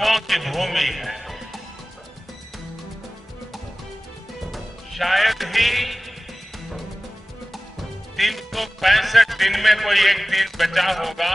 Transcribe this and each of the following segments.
शवों की भूमि है। शायद ही तीन सौ पैंसठ दिन में कोई एक दिन बचा होगा।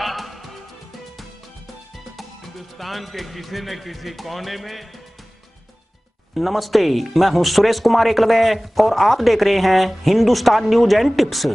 हिंदुस्तान के किसी न किसी कोने में। नमस्ते, मैं हूँ सुरेश कुमार एकलवे और आप देख रहे हैं Hindustan news and tips.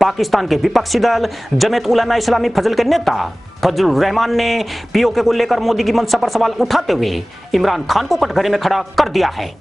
Pakistan के विपक्षी दल जमेत उलमा इस्लामी फजल के नेता फजलुर रहमान ने पीओके को लेकर मोदी की मंशा पर सवाल उठाते हुए इमरान खान को कटघरे में खड़ा कर दिया है।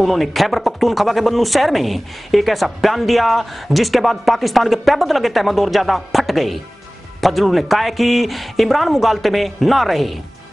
उन्होंने खैबर पख्तूनख्वा के बन्नू शहर में एक ऐसा बयान दिया, जिसके बाद पाकिस्तान के पैबंद लगे तहमद और ज़्यादा फट गए। फजलुर ने कहा कि इमरान मुगालते में ना रहे।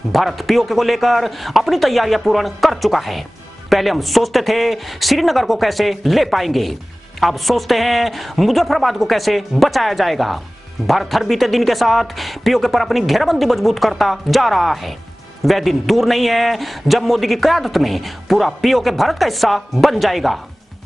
भारत पीओके को लेकर अपनी तैयारियाँ पूर्ण कर चुका है। पहले हम सोचते थे श्रीनगर को कैसे ले पाएँगे। अब सोचते हैं मुजफ्फराबाद को कैसे बचाया जाएगा। भारत बीते दिन के साथ पीओके पर अपनी घेराबंदी मज़बूत करता जा रहा है। वह दिन दूर नहीं है, जब मोदी की क्यादत में पूरा पीओके भारत का हिस्सा बन जाएगा।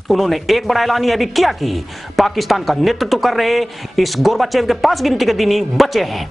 उन्होंने एक बड़ा ऐलान यह भी किया कि पाकिस्तान का नेतृत्व कर रहे इस गोरबाचेव के पास गिनती के दिन ही बचे हैं।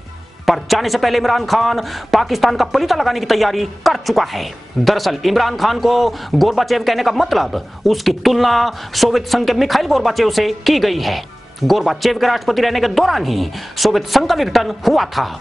पर जाने से पहले इमरान खान पाकिस्तान का पलीता लगाने की तैयारी कर चुका है। दरअसल इमरान खान को गोरबाचेव कहने का मतलब उसकी तुलना सोवियत संघ के मिखाइल गोरबाचेव से की गई है। गोरबाचेव के राष्ट्रपति रहने के दौरान ही सोवियत संघ का विघटन हुआ था।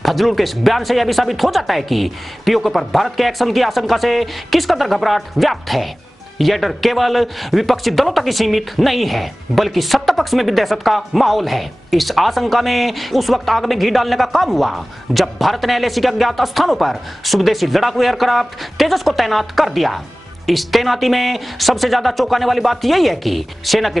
फजलुल के इस बयान से यह भी साबित हो जाता है कि पीओके पर भारत के एक्शन की आशंका से किस कदर घबराहट व्याप्त है। यह डर केवल विपक्षी दलों तक ही सीमित नहीं है, बल्कि सत्ता पक्ष में भी दहशत का माहौल है। इस आशंका में उस वक्त आग में घी डालने का काम हुआ, जब भारत ने एलएसी के अज्ञात स्थानों पर स्वदेशी लड़ाकू एयरक्राफ्ट तेजस को तैनात कर दिया। इस तैनाती में सबसे ज़्यादा चौंकाने वाली बात यही है कि सेना के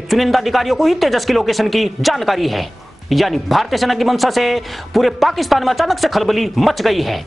चुनिंदा अधिकारियों को ही तेजस की लोकेशन की जानकारी है। यानी भारतीय सेना की मंशा से पूरे पाकिस्तान में अचानक से खलबली मच गई है।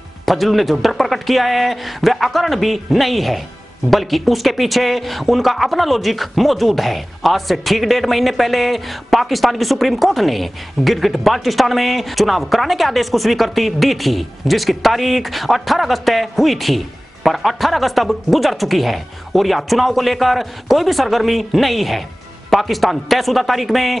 फजलू ने जो डर प्रकट किया है, वह अकरण भी नहीं है, बल्कि उसके पीछे उनका अपना लॉजिक मौजूद है। आज से ठीक डेढ़ महीने पहले पाकिस्तान की सुप्रीम कोर्ट ने गिरगिट बाल्टिस्तान में चुनाव कराने के आदेश को स्वीकृति दी थी, जिसकी तारीख 18 अगस्त तय हुई थी। पर 18 अगस्त अब गुजर चुकी है और यह चुनाव को लेकर कोई भी सरगर्मी नहीं है। पाकिस्तान तयशुदा तारीख में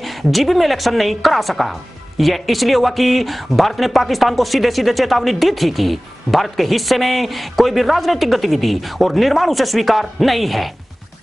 जीबी में इलेक्शन नहीं करा सका। यह इसलिए हुआ कि भारत ने पाकिस्तान को सीधे सीधे चेतावनी दी थी कि भारत के हिस्से में कोई भी राजनीतिक गतिविधि और निर्माण उसे स्वीकार नहीं है।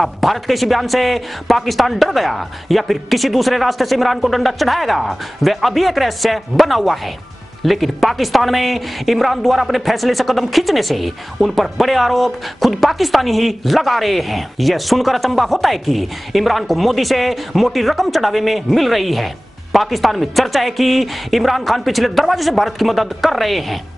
अब भारत के इसी बयान से पाकिस्तान डर गया या फिर किसी दूसरे रास्ते से इमरान को डंडा चढ़ाएगा, वह अभी एक रहस्य बना हुआ है। लेकिन पाकिस्तान में इमरान द्वारा अपने फैसले से कदम खींचने से उन पर बड़े आरोप खुद पाकिस्तानी ही लगा रहे हैं। यह सुनकर अचंबा होता है कि इमरान को मोदी से मोटी रकम चढ़ावे में मिल रही है। पाकिस्तान में चर्चा है कि इमरान खान पिछले दरवाजे से भारत की मदद कर रहे हैं,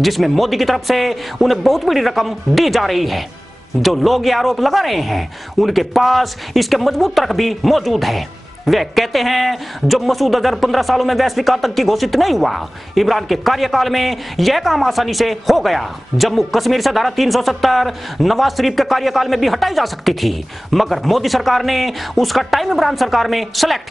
जिसमें मोदी की तरफ़ से उन्हें बहुत बड़ी रकम दी जा रही है। जो लोग ये आरोप लगा रहे हैं, उनके पास इसके मज़बूत तर्क भी मौजूद है। वे कहते हैं, जब मसूद अजहर पंद्रह सालों में वैश्विक आतंकी घोषित नहीं हुआ, इमरान के कार्यकाल में यह काम आसानी से हो गया। जम्मू कश्मीर से धारा 370 नवाज़ शरीफ के कार्यकाल में भी हटाई जा सकती थी, मगर मोदी सरकार ने उसका टाइम इमरान सरकार में सेलेक्ट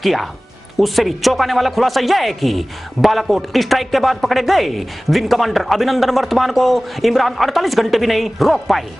किया। उससे भी चौंकाने वाला खुलासा यह है कि बालाकोट स्ट्राइक के बाद पकड़े गए विंग कमांडर अभिनंदन वर्तमान को इमरान 48 घंटे भी नहीं रोक पाए।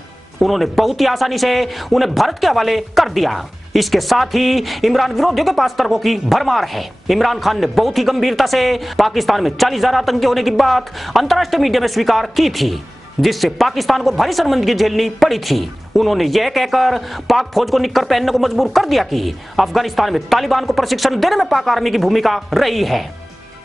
उन्होंने बहुत ही आसानी से उन्हें भारत के हवाले कर दिया। इसके साथ ही इमरान विरोधियों के पास तर्कों की भरमार है। इमरान खान ने बहुत ही गंभीरता से पाकिस्तान में चालीस हज़ार आतंकी होने की बात अंतर्राष्ट्रीय मीडिया में स्वीकार की थी, जिससे पाकिस्तान को भारी शर्मिंदगी झेलनी पड़ी थी। उन्होंने यह कहकर पाक फौज को निक्कर पहनने को मजबूर कर दिया कि अफ़गानिस्तान में तालिबान को प्रशिक्षण देने में पाक आर्मी की भूमिका रही है।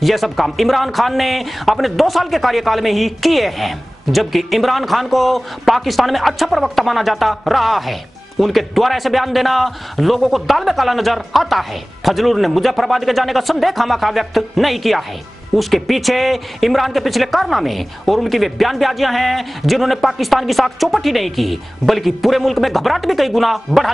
यह सब काम इमरान खान ने अपने दो साल के कार्यकाल में ही किए हैं, जबकि इमरान खान को पाकिस्तान में अच्छा प्रवक्ता माना जाता रहा है। उनके द्वारा ऐसे बयान देना लोगों को दाल में काला नज़र आता है। फजलूर ने मुजफ्फराबाद के जाने का संदेह खामा व्यक्त नहीं किया है। उसके पीछे इमरान के पिछले कारनामे और उनकी वे बयानबाजियाँ हैं, जिन्होंने पाकिस्तान की साख चौपट ही नहीं की, बल्कि पूरे मुल्क में घबराहट भी कई गुना बढ़ा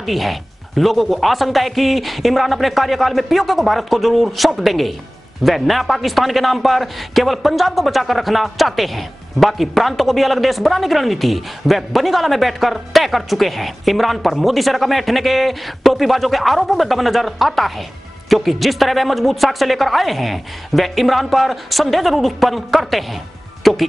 दी है। लोगों को आशंका है कि इमरान अपने कार्यकाल में पीओके को भारत को ज़रूर सौंप देंगे। वे नया पाकिस्तान के नाम पर केवल पंजाब को बचाकर रखना चाहते हैं। बाकी प्रांतों को भी अलग देश बनाने की रणनीति वे बनीगाला में बैठकर तय कर चुके हैं। इमरान पर मोदी से रकम ऐठने के टोपीबाजों के आरोपों में दम नज़र आता है, क्योंकि जिस तरह वे मज़बूत साक्ष्य लेकर आए हैं, वे इमरान पर संदेह ज़रूर उत्पन्न करते हैं, क्योंकि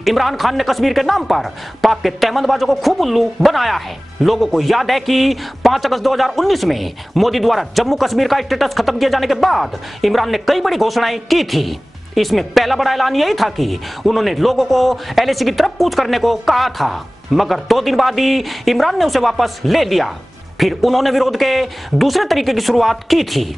इमरान खान ने कश्मीर के नाम पर पाक के तहमदबाजों को खूब उल्लू बनाया है। लोगों को याद है कि 5 अगस्त 2019 में मोदी द्वारा जम्मू कश्मीर का स्टेटस खत्म किए जाने के बाद इमरान ने कई बड़ी घोषणाएँ की थी। इसमें पहला बड़ा ऐलान यही था कि उन्होंने लोगों को एलएसी की तरफ़ कूच करने को कहा था, मगर दो दिन बाद ही इमरान ने उसे वापस ले लिया। फिर उन्होंने विरोध के दूसरे तरीके की शुरुआत की थी,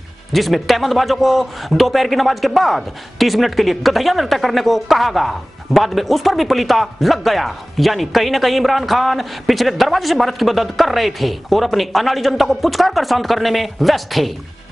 जिसमें तहमदबाजों को दोपहर की नमाज़ के बाद 30 मिनट के लिए गधैया नृत्य करने को कहा गया। बाद में उस पर भी पलीता लग गया। यानी कहीं ना कहीं इमरान खान पिछले दरवाजे से भारत की मदद कर रहे थे और अपनी अनाड़ी जनता को पुचकार कर शांत करने में व्यस्त थे।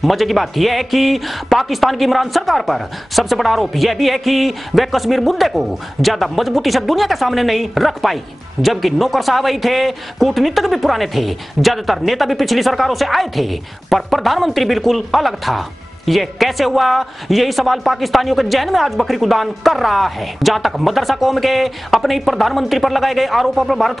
मज़े की बात यह है कि पाकिस्तान की इमरान सरकार पर सबसे बड़ा आरोप यह भी है कि वह कश्मीर मुद्दे को ज़्यादा मजबूती से दुनिया के सामने नहीं रख पाई, जबकि नौकर साहब ही थे, कूटनीतिक भी पुराने थे, ज़्यादातर नेता भी पिछली सरकारों से आए थे, पर प्रधानमंत्री बिल्कुल अलग था। यह कैसे हुआ? यही सवाल पाकिस्तानियों के जहन में आज बकरी कुदान कर रहा है। जहाँ तक मदरसा कौम के अपने ही प्रधानमंत्री पर लगाए गए आरोपों पर भारत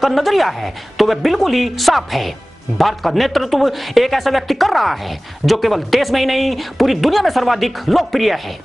का नज़रिया है तो वह बिल्कुल ही साफ़ है। भारत का नेतृत्व एक ऐसा व्यक्ति कर रहा है जो केवल देश में ही नहीं, पूरी दुनिया में सर्वाधिक लोकप्रिय है।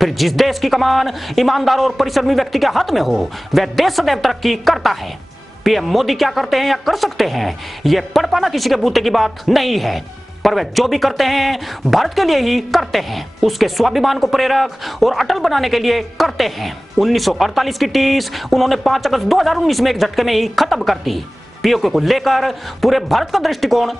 फिर जिस देश की कमान ईमानदार और परिश्रमी व्यक्ति के हाथ में हो, वह देश सदैव तरक्की करता है। पीएम मोदी क्या करते हैं या कर सकते हैं यह पढ़ पाना किसी के बूते की बात नहीं है, पर वे जो भी करते हैं, भारत के लिए ही करते हैं। उसके स्वाभिमान को प्रेरक और अटल बनाने के लिए करते हैं। 1948 की टीस उन्होंने 5 अगस्त 2019 में एक झटके में ही खत्म कर दी। पीओके को लेकर पूरे भारत का दृष्टिकोण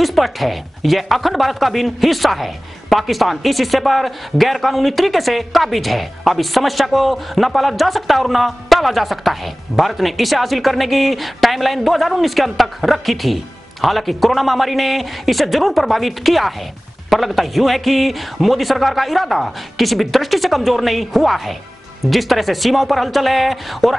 स्पष्ट है। यह अखंड भारत का भी हिस्सा है। पाकिस्तान इस हिस्से पर गैर कानूनी तरीके से काबिज है। अब इस समस्या को न पाला जा सकता और न टाला जा सकता है। भारत ने इसे हासिल करने की टाइमलाइन 2019 के अंत तक रखी थी। हालाँकि कोरोना महामारी ने इसे ज़रूर प्रभावित किया है। पर लगता यूँ है कि मोदी सरकार का इरादा किसी भी दृष्टि से कमज़ोर नहीं हुआ है। जिस तरह से सीमाओं पर हलचल है और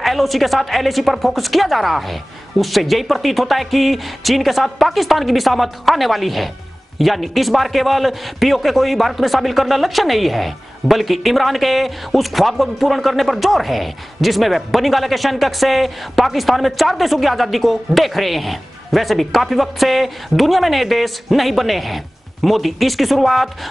एलओसी के साथ एलएसी पर फोकस किया जा रहा है, उससे यही प्रतीत होता है कि चीन के साथ पाकिस्तान की भी सामत आने वाली है। यानी इस बार केवल पीओके को ही भारत में शामिल करना लक्ष्य नहीं है, बल्कि इमरान के उस ख्वाब को पूर्ण करने पर ज़ोर है, जिसमें वह बनिगाला के शनकक से पाकिस्तान में चार देशों की आज़ादी को देख रहे हैं। वैसे भी काफ़ी वक्त से दुनिया में नए देश नहीं बने हैं। मोदी इसकी शुरुआत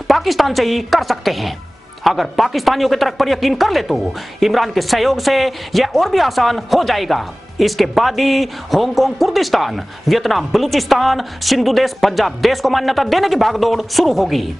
पाकिस्तान से ही कर सकते हैं। अगर पाकिस्तानियों के तरफ़ पर यकीन कर ले तो इमरान के सहयोग से यह और भी आसान हो जाएगा। इसके बाद ही Hong Kong Kurdistan, Vietnam, Balochistan, Sindhu देश, पंजाब देश को मान्यता देने की भागदौड़ शुरू होगी।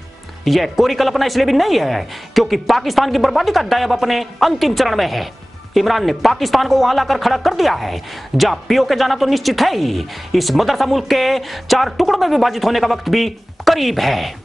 यह कोरी कल्पना इसलिए भी नहीं है क्योंकि पाकिस्तान की बर्बादी का दायब अपने अंतिम चरण में है। इमरान ने पाकिस्तान को वहाँ लाकर खड़ा कर दिया है। जहाँ पीओ के जाना तो निश्चित है ही, इस मदरसा मुल्क के चार टुकड़ों में विभाजित होने का वक्त भी करीब है।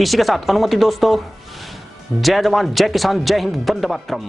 इसी के साथ अनुमति दोस्तों जय जवान जय किसान जय हिंद वंदे मातरम।